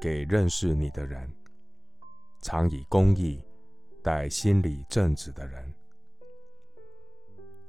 给认识你的人，常以公义待心里正直的人。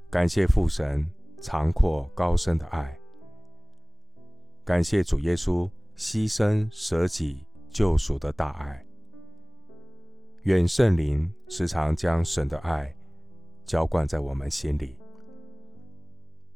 感谢父神长阔高深的爱，感谢主耶稣牺牲舍己救赎的大爱。愿圣灵时常将神的爱浇灌在我们心里，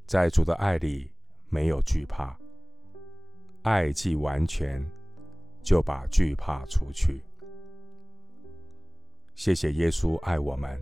在主的爱里没有惧怕。爱既完全，就把惧怕除去。谢谢耶稣爱我们，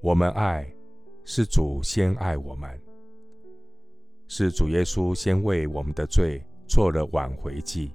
我们爱是主先爱我们，是主耶稣先为我们的罪做了挽回祭。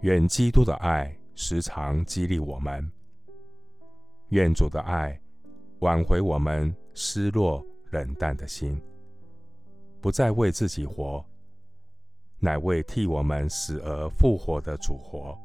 愿基督的爱时常激励我们，愿主的爱挽回我们失落冷淡的心，不再为自己活。乃为替我们死而复活的主活，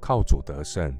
靠主得胜，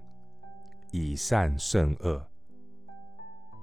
以善胜恶，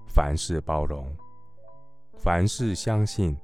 凡事包容，凡事相信，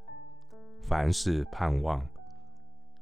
凡事盼望，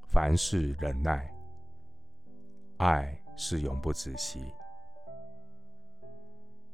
凡事忍耐。爱是永不止息。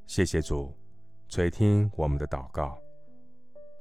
谢谢主垂听我们的祷告，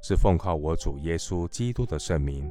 是奉靠我主耶稣基督的圣名。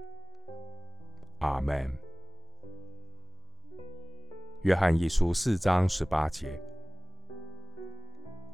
阿门。约翰一书四章十八节：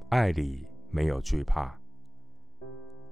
爱里没有惧怕，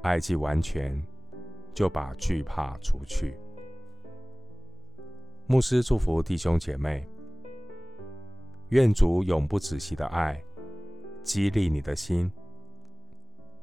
爱既完全，就把惧怕除去。牧师祝福弟兄姐妹，愿主永不止息的爱激励你的心，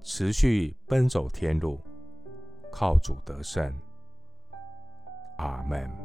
持续奔走天路，靠主得胜。阿门。